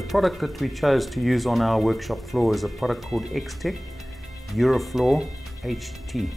product that we chose to use on our workshop floor is a product called X-Tech Urafloor HT.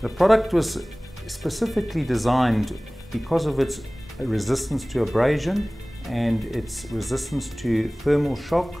The product was specifically designed because of its resistance to abrasion and its resistance to thermal shock,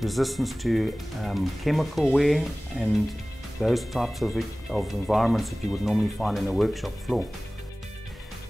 resistance to um, chemical wear and those types of, of environments that you would normally find in a workshop floor.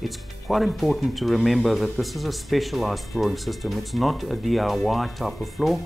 It's quite important to remember that this is a specialized flooring system. It's not a DIY type of floor.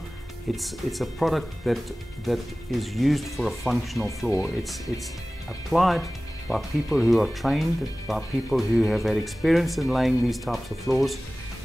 It's, it's a product that, that is used for a functional floor. It's, it's applied by people who are trained, by people who have had experience in laying these types of floors.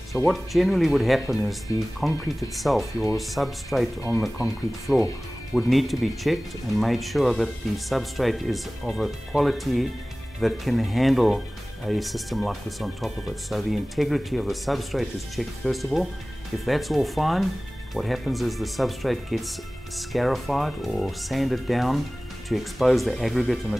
So what generally would happen is the concrete itself, your substrate on the concrete floor, would need to be checked and made sure that the substrate is of a quality that can handle a system like this on top of it. So the integrity of the substrate is checked first of all. If that's all fine, what happens is the substrate gets scarified or sanded down to expose the aggregate and the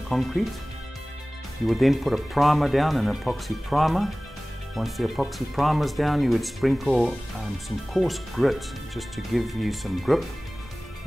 concrete. You would then put a primer down, an epoxy primer. Once the epoxy primer is down, you would sprinkle um, some coarse grit just to give you some grip.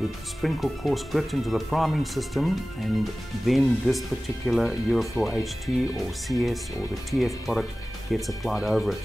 Would sprinkle coarse grit into the priming system and then this particular Urafloor HT or CS or the TF product gets applied over it.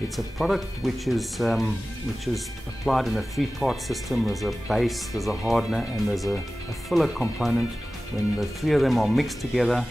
It's a product which is, um, which is applied in a three-part system. There's a base, there's a hardener, and there's a, a filler component. When the three of them are mixed together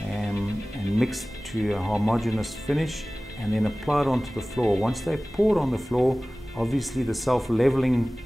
um, and mixed to a homogeneous finish, and then applied onto the floor. Once they're poured on the floor, obviously the self-leveling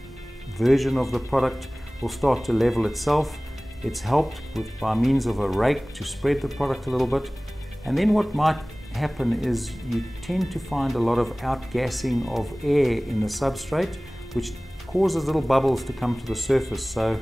version of the product will start to level itself. It's helped with by means of a rake to spread the product a little bit. And then what might happen is you tend to find a lot of outgassing of air in the substrate, which causes little bubbles to come to the surface. So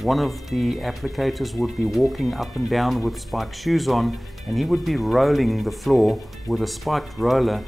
one of the applicators would be walking up and down with spiked shoes on, and he would be rolling the floor with a spiked roller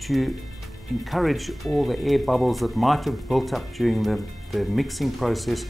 to encourage all the air bubbles that might have built up during the, the mixing process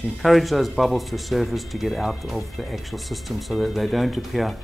to encourage those bubbles to surface to get out of the actual system so that they don't appear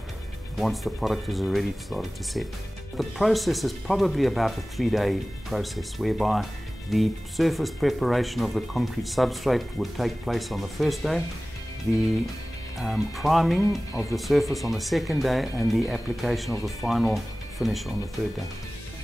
once the product is already started to set. The process is probably about a three day process whereby the surface preparation of the concrete substrate would take place on the first day, the um, priming of the surface on the second day and the application of the final finish on the third day.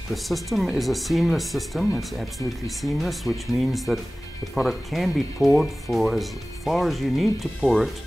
The system is a seamless system, it's absolutely seamless, which means that the product can be poured for as far as you need to pour it.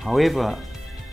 However,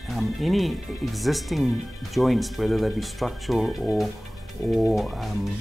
um, any existing joints, whether they be structural or, or um,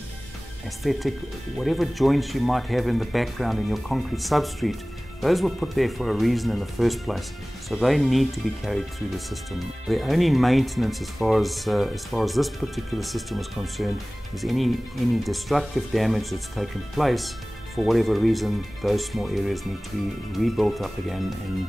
aesthetic, whatever joints you might have in the background in your concrete substrate, those were put there for a reason in the first place. So they need to be carried through the system. The only maintenance as far as, uh, as far as this particular system is concerned is any, any destructive damage that's taken place for whatever reason, those small areas need to be rebuilt up again and,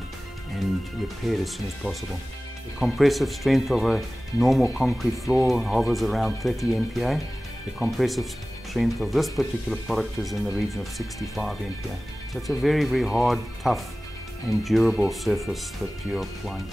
and repaired as soon as possible. The compressive strength of a normal concrete floor hovers around 30 MPa. The compressive strength of this particular product is in the region of 65 MPa. So it's a very, very hard, tough and durable surface that you're applying.